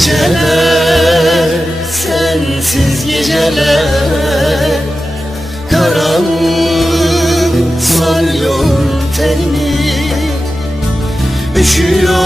geceler Sensiz geceler. Karanlık sarıyor tenimi Üşüyor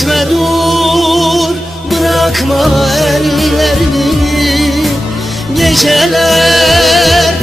Gitme dur bırakma ellerini. Geceler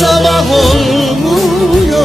sabah olmuyor.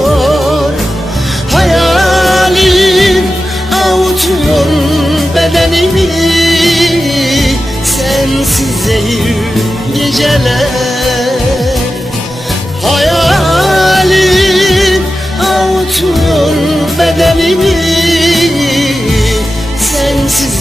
Hayalim avutuyor bedenimi. Sensiz zehir geceler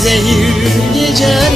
Zehir geceler.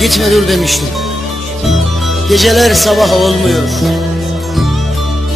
Gitme dur demiştim. Geceler sabah olmuyor.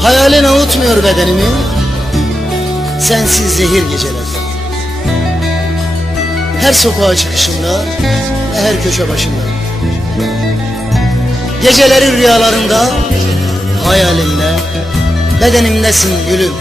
Hayalin avutmuyor bedenimi. Sensiz zehir geceler. Her sokağa çıkışında Her köşe başında Geceleri rüyalarında Hayalimde Bedenimdesin gülüm.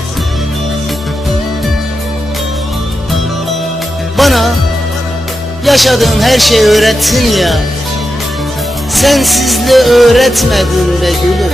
Bana Yaşadığın her şeyi öğrettin ya. Sensizliği öğretmedin be gülüm.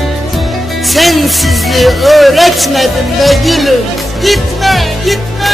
Sensizliği öğretmedin be gülüm. Gitme gitme.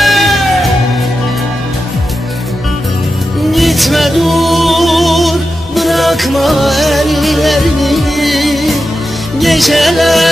Gitme dur bırakma ellerini. Geceler